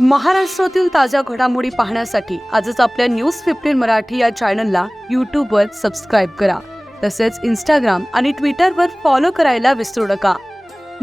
महाराष्ट्रातील ताज्या घडामोडी पाहण्यासाठी आजच आपल्या न्यूज फिफ्टीन मराठी या चॅनलला यूट्यूबवर सबस्क्राईब करा. तसेच इंस्टाग्राम आणि ट्विटरवर फॉलो करायला विसरू नका.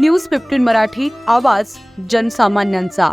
न्यूज फिफ्टीन मराठी आवाज जनसामान्यांचा.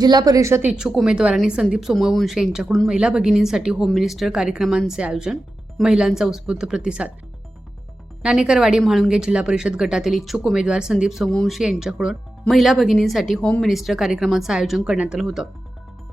जिल्हा परिषद इच्छुक उमेदवारांनी संदीप सोमवंशी यांच्याकडून महिला भगिनींसाठी होम मिनिस्टर कार्यक्रमांचे आयोजन महिलांचा उत्स्फूर्त प्रतिसाद. नाणेकरवाडी म्हाळुंगे जिल्हा परिषद गटातील इच्छुक उमेदवार संदीप सोमवंशी यांच्याकडून महिला भगिनींसाठी होम मिनिस्टर कार्यक्रमाचं आयोजन करण्यात आलं होतं.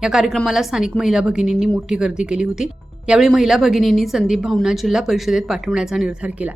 या कार्यक्रमाला स्थानिक महिला भगिनींनी मोठी गर्दी केली होती. यावेळी महिला भगिनींनी संदीप भावना जिल्हा परिषदेत पाठवण्याचा निर्धार केला.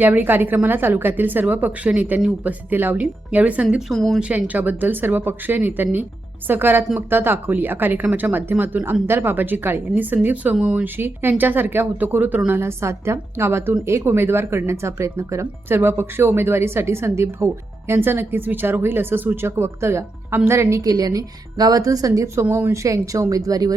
यावेळी कार्यक्रमाला तालुक्यातील सर्व पक्षीय नेत्यांनी उपस्थिती लावली. यावेळी संदीप सोमवंशी यांच्याबद्दल सर्व पक्षीय नेत्यांनी सकारात्मकता दाखवली. या कार्यक्रमाच्या माध्यमातून आमदार बाबाजी काळे यांनी संदीप सोमवंशी यांच्यासारख्या होतकरू तरुणाला साथ द्या. गावातून एक उमेदवार करण्याचा प्रयत्न करा सर्व पक्षीय उमेदवारीसाठी संदीप भाऊ यांचा नक्कीच विचार होईल असं सूचक वक्तव्य आमदारांनी केल्याने गावातून संदीप सोमवंशी यांच्या उमेदवारीवर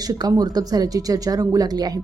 शिक्कामोर्तब झाल्याची चर्चा रंगू लागली आहे.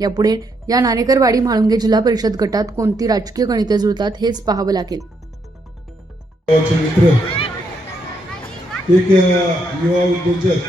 यापुढे या नाणेकरवाडी म्हाळुंगे जिल्हा परिषद गटात कोणती राजकीय गणिते जुळतात हेच पाहावं लागेल. एक युवा उद्योजक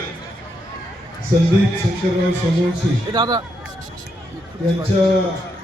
संदीप शंकरराव सोमवंशी दादा. यांच्या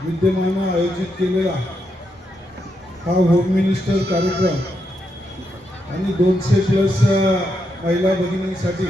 विद्यमानं आयोजित केलेला हा होम मिनिस्टर कार्यक्रम आणि दोनशे प्लस महिला भगिनींसाठी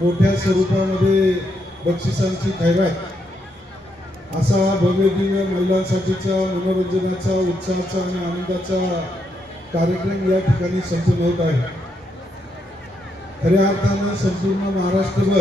मोठ्या स्वरूपामध्ये बक्षिसांची खैरात असा भव्य दिव्य महिलांसाठीचा मनोरंजनाचा उत्साहाचा आणि आनंदाचा कार्यक्रम या ठिकाणी संपन्न होत आहे. खऱ्या अर्थानं संपूर्ण महाराष्ट्रभर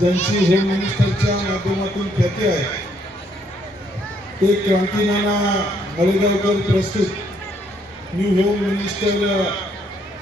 ज्यांची होम मिनिस्टरच्या माध्यमातून ख्याती आहे ते क्रांतीनाना मळेगावकर प्रस्तुत न्यू होम मिनिस्टर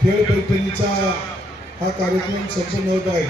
खेळ पैठणीचा हा कार्यक्रम संपन्न होत आहे.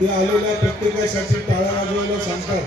ते आलेल्या प्रत्येकासाठी टाळा वाजवायला सांगतात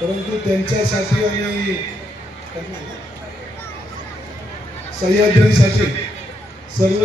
परंतु त्यांच्यासाठी आणि सह्याद्रीसाठी सर्व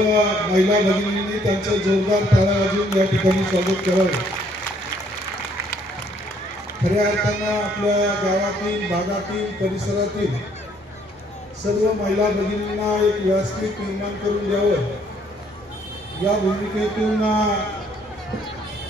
महिला भगिनींनी त्यांचं जोरदार टाळा वाजून या ठिकाणी स्वागत करावे. खऱ्या अर्थानं आपल्या गावातील भागातील परिसरातील सर्व महिला भगिनींना एक व्यासपीठ निर्माण करून द्यावं. या भूमिकेतून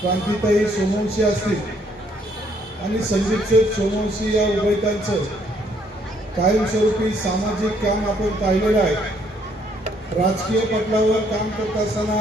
क्रांतीताई सोमवंशी असतील आणि संदीप शेठ सोमवंशी या उभयतांचं कायमस्वरूपी सामाजिक काम आपण पाहिलेलं आहे. राजकीय पटलावर काम करत असताना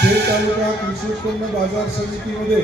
खेड तालुका कृषी उत्पन्न बाजार समितीमध्ये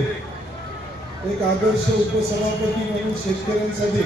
एक आदर्श उपसभापती म्हणून शेतकऱ्यांसाठी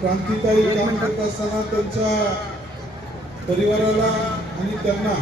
क्रांतीताई काम करत असताना त्यांच्या परिवाराला आणि त्यांना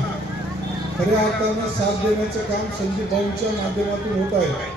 खऱ्या अर्थानं साथ देण्याचं काम संदीप भाऊंच्या माध्यमातून होत आहे.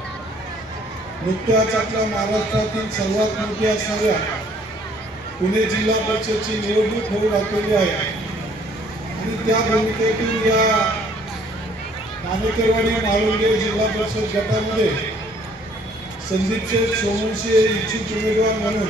नुकत्याच आपल्या महाराष्ट्रातील सर्वात मोठी असणाऱ्या पुणे जिल्हा परिषदची निवडणूक होऊ लागलेली आहे. आणि त्या भूमिकेतून या नाणेकरवाडी माळुंगे जिल्हा परिषद गटामध्ये संदीप शेठ सोमवंशी हे इच्छुक उमेदवार म्हणून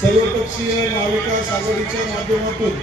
सर्वपक्षीय महाविकास आघाडीच्या माध्यमातून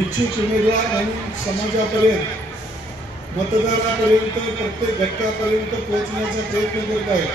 इच्छुक उमेदवार म्हणून समाजापर्यंत मतदारापर्यंत प्रत्येक घटकापर्यंत पोहोचण्याचा प्रयत्न करत आहे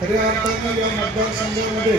खऱ्या अर्थानं या मतदारसंघामध्ये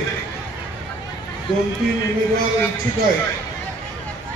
दोन तीन उमेदवार इच्छुक आहेत.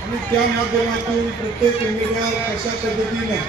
आणि त्या माध्यमातून प्रत्येक उमेदवार कशा पद्धतीनं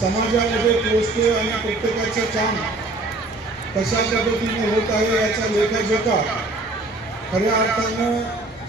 समाजामध्ये पोहोचतोय आणि प्रत्येकाचं काम कशा पद्धतीने होत आहे याचा लेखाजोखा खऱ्या अर्थानं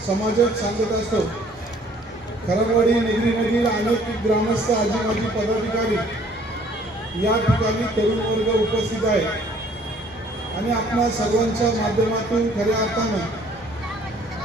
समाजात सांगत असतो. खरडवाडी नगरीमधील अनेक ग्रामस्थ आजी माजी पदाधिकारी या ठिकाणी तरुण वर्ग उपस्थित आहे आणि आपल्या सर्वांच्या माध्यमातून खऱ्या अर्थानं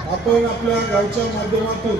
आपण आपल्या गावच्या माध्यमातून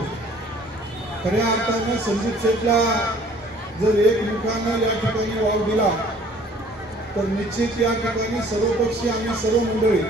खऱ्या अर्थानं संजीत सेठला जर एक मुखानं या ठिकाणी वाव दिला तर निश्चित या ठिकाणी सर्वपक्षी आणि सर्व मंडळी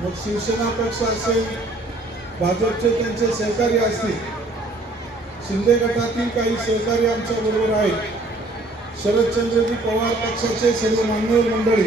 मग शिवसेना पक्ष असेल भाजपचे त्यांचे सहकारी असतील शिंदे गटातील काही सहकारी आमच्या बरोबर आहेत. शरदचंद्रजी पवार पक्षाचे सर्व मान्यवर मंडळी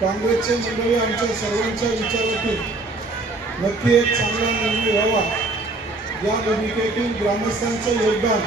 काँग्रेसचे मंडळी आमच्या सर्वांच्या विचारातून नक्की एक चांगला निर्णय व्हावा या भूमिकेतून ग्रामस्थांचं योगदान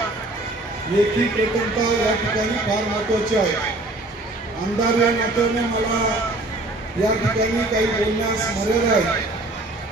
लेखी प्रथमता या ठिकाणी फार महत्त्वाचे आहे. आमदार या नात्याने मला या ठिकाणी काही बोलण्यास मर्यादा आहे.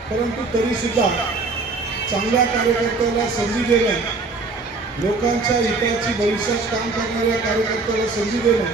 परंतु तरीसुद्धा चांगल्या कार्यकर्त्याला संधी देणं लोकांच्या हिताची भविष्यात काम करणाऱ्या कार्यकर्त्याला संधी देणं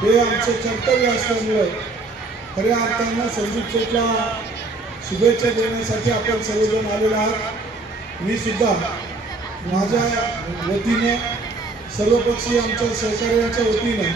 हे आमचं कर्तव्य असल्यामुळे खऱ्या अर्थानं संदीप शेठला शुभेच्छा देण्यासाठी आपण सर्वजण आलेलो आहात. मी सुद्धा माझ्या वतीनं सर्वपक्षीय आमच्या सहकार्याच्या वतीनं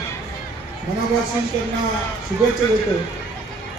मनापासून त्यांना शुभेच्छा देतो.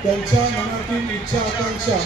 त्यांच्या मनातील इच्छा आकांक्षा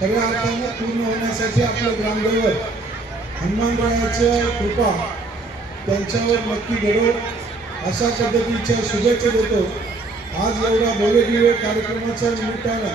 खऱ्या अर्थानं पूर्ण होण्यासाठी आपलं ग्रामदैवत हनुमानरायाच्या कृपा त्यांच्यावर नक्की घडो. अशा पद्धतीच्या शुभेच्छा देतो. आज एवढा भव्य दिव्य कार्यक्रमाच्या निमित्तानं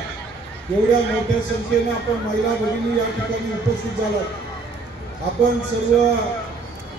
एवढ्या मोठ्या संख्येनं आपण महिला भगिनी या ठिकाणी उपस्थित झालात. आपण सर्व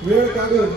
वेळ काढून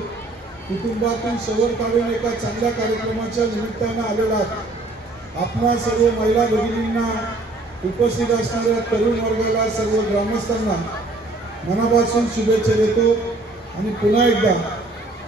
कुटुंबातून सवर काढून एका चांगल्या कार्यक्रमाच्या निमित्तानं आलेला आहात. आपणा सर्व महिला भगिनींना उपस्थित असणाऱ्या तरुण वर्गाला सर्व ग्रामस्थांना मनापासून शुभेच्छा देतो. आणि पुन्हा एकदा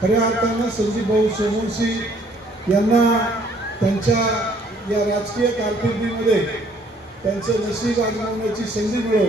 खऱ्या अर्थानं संजीव भाऊ सोमवंशी यांना त्यांच्या या राजकीय कारकिर्दीमध्ये त्यांचं नशीब आजमावण्याची संधी मिळो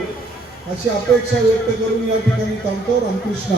अशी अपेक्षा व्यक्त करून या ठिकाणी थांबतो रामकृष्ण